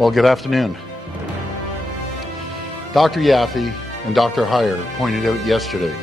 Well, good afternoon. Dr. Yaffe and Dr. Huyer pointed out yesterday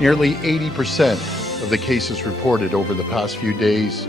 nearly 80% of the cases reported over the past few days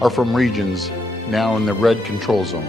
are from regions now in the red control zone.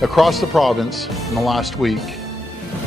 Across the province in the last week,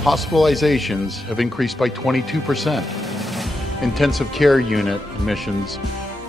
hospitalizations have increased by 22%. Intensive care unit admissions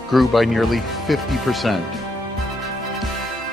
grew by nearly 50%.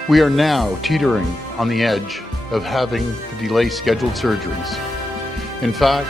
We are now teetering on the edge of having to delay scheduled surgeries. In fact,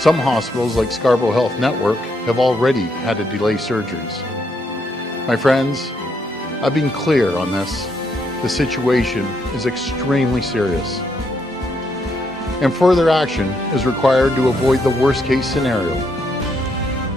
some hospitals like Scarborough Health Network have already had to delay surgeries. My friends, I've been clear on this. The situation is extremely serious. And further action is required to avoid the worst case scenario,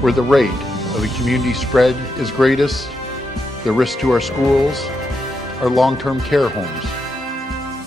where the rate of a community spread is greatest, the risk to our schools, our long-term care homes,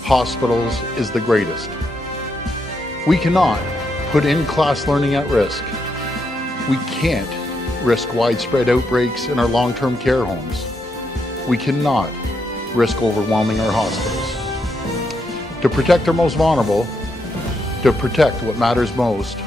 hospitals is the greatest. We cannot put in-class learning at risk. We can't risk widespread outbreaks in our long-term care homes. We cannot risk overwhelming our hospitals. To protect our most vulnerable, to protect what matters most,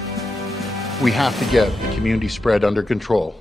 we have to get the community spread under control.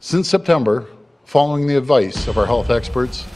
Since September, following the advice of our health experts,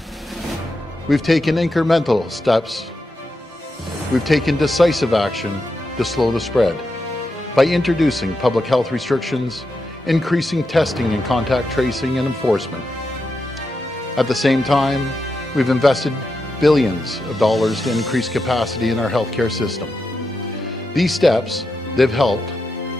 we've taken incremental steps. We've taken decisive action to slow the spread by introducing public health restrictions, increasing testing and contact tracing and enforcement. At the same time, we've invested billions of dollars to increase capacity in our healthcare system. These steps, they've helped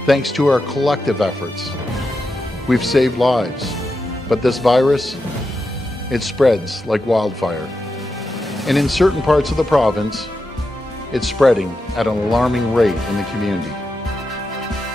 thanks to our collective efforts. We've saved lives, but this virus, it spreads like wildfire. And in certain parts of the province, it's spreading at an alarming rate in the community.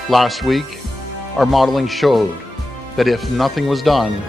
Last week, our modeling showed that if nothing was done,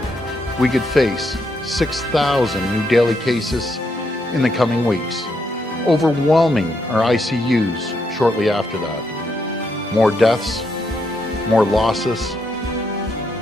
we could face 6,000 new daily cases in the coming weeks, overwhelming our ICUs shortly after that. More deaths, more losses,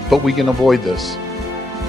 but we can avoid this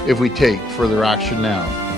if we take further action now.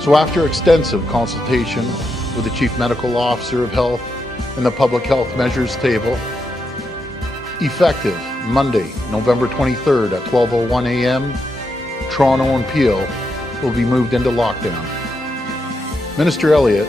So after extensive consultation with the Chief Medical Officer of Health and the Public Health Measures Table. Effective Monday, November 23rd at 12.01 a.m., Toronto and Peel will be moved into lockdown. Minister Elliott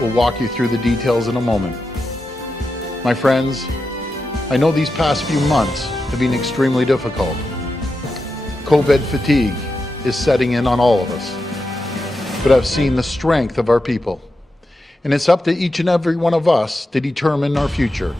will walk you through the details in a moment. My friends, I know these past few months have been extremely difficult. COVID fatigue is setting in on all of us, but I've seen the strength of our people and it's up to each and every one of us to determine our future,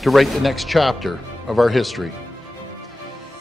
to write the next chapter of our history.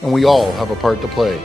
And we all have a part to play.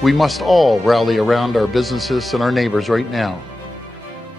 We must all rally around our businesses and our neighbors right now.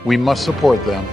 We must support them.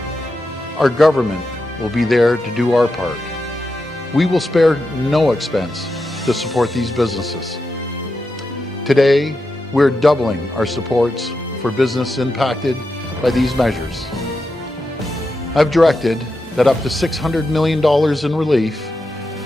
Our government will be there to do our part. We will spare no expense to support these businesses. Today, we're doubling our supports for business impacted by these measures. I've directed that up to $600 million in relief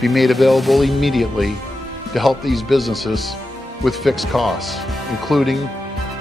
be made available immediately to help these businesses with fixed costs, including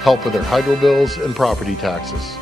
help with their hydro bills and property taxes.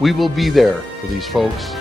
We will be there for these folks.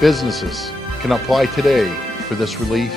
Businesses can apply today for this relief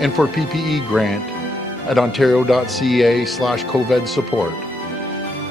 and for PPE grant at ontario.ca slash COVID support.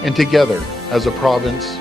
And together, as a province,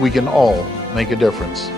we can all make a difference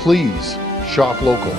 please shop local.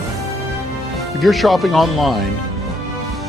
If you're shopping online,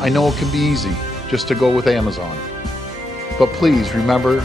I know it can be easy just to go with Amazon. But please remember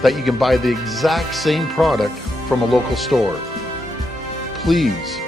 that you can buy the exact same product from a local store. Please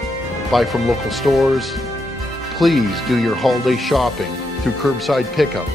buy from local stores. Please do your holiday shopping through curbside pickup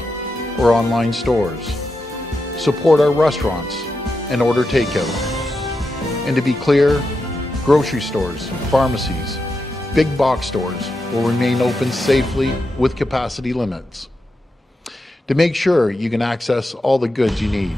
or online stores. Support our restaurants and order takeout. And to be clear, grocery stores, pharmacies, big box stores will remain open safely with capacity limits to make sure you can access all the goods you need.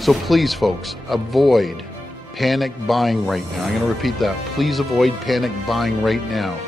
So please, folks, avoid panic buying right now. I'm going to repeat that. Please avoid panic buying right now.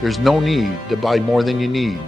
There's no need to buy more than you need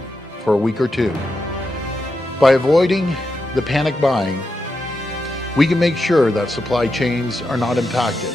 for a week or two. By avoiding the panic buying, we can make sure that supply chains are not impacted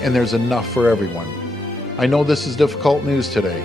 and there's enough for everyone. I know this is difficult news today.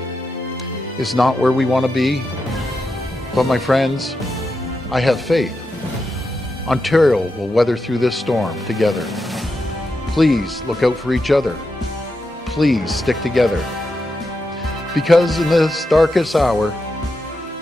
It's not where we want to be, but my friends, I have faith. Ontario will weather through this storm together. Please look out for each other. Please stick together. Because in this darkest hour,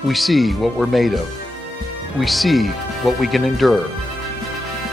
we see what we're made of. We see what we can endure.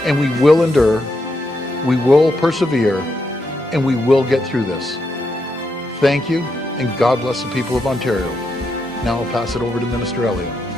And we will endure, we will persevere, and we will get through this. Thank you, and God bless the people of Ontario. Now I'll pass it over to Minister Elliott.